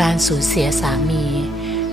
การสูญเสียสามี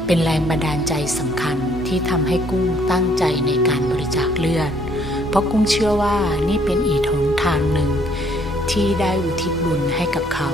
เป็นแรงบันดาลใจสำคัญที่ทำให้กุ้งตั้งใจในการบริจาคเลือด เพราะกุ้งเชื่อว่านี่เป็นอีกหนทางหนึ่ง ที่ได้อุทิศบุญให้กับเขา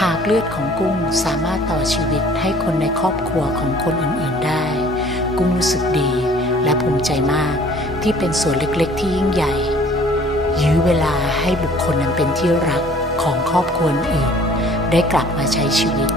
หากเลือดของกุ้งสามารถต่อชีวิตให้คนในครอบครัวของคนอื่นๆได้ กุ้งรู้สึกดีและภูมิใจมากที่เป็นส่วนเล็กๆ ที่ยิ่งใหญ่ ยื้อเวลาให้บุคคลนั้นเป็นที่รักของครอบครัวอื่นได้กลับมาใช้ชีวิต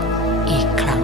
อีกครั้ง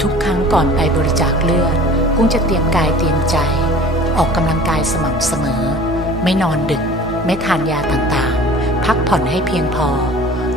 ทุกครั้งก่อนไปบริจาคเลือด กุ้งจะเตรียมกายเตรียมใจ ออกกำลังกายสม่ำเสมอ ไม่นอนดึก ไม่ทานยาต่างๆ พักผ่อนให้เพียงพอ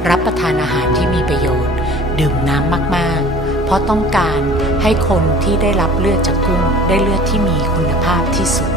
รับประทานอาหารที่มีประโยชน์ ดื่มน้ำมากๆ เพราะต้องการให้คนที่ได้รับเลือดจากกุ้งได้เลือดที่มีคุณภาพที่สุด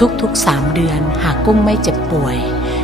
ทุกๆ 3 เดือน หากกุ้งไม่เจ็บป่วย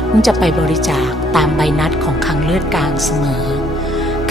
กุ้งจะไปบริจาคตามใบนัดของคลังเลือดกลางเสมอ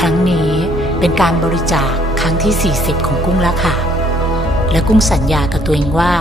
ครั้งนี้เป็นการบริจาคครั้งที่ 40 ของกุ้งแล้วค่ะ และกุ้งสัญญากับตัวเองว่า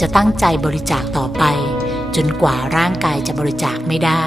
จะตั้งใจบริจาคต่อไป จนกว่าร่างกายจะบริจาคไม่ได้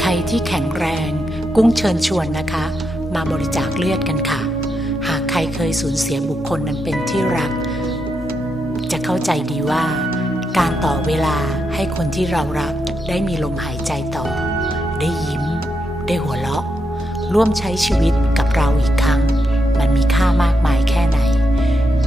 ใครที่แข็งแรง กุ้งเชิญชวนนะคะ มาบริจาคเลือดกันค่ะ รเคยสูญเสียบุคคลนั้นเป็นที่รัก จะเข้าใจดีว่า การต่อเวลาให้คนที่เรารักได้มีลมหายใจต่อ ได้ยิ้ม ได้หัวเราะ ร่วมใช้ชีวิตกับเราอีกครั้ง มันมีค่ามากมายแค่ไหน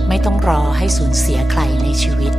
ไม่ต้องรอให้สูญเสียใครในชีวิต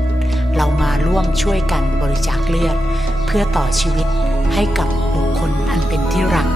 เรามาร่วมช่วยกันบริจาคเลือด เพื่อต่อชีวิตให้กับบุคคลอันเป็นที่รัก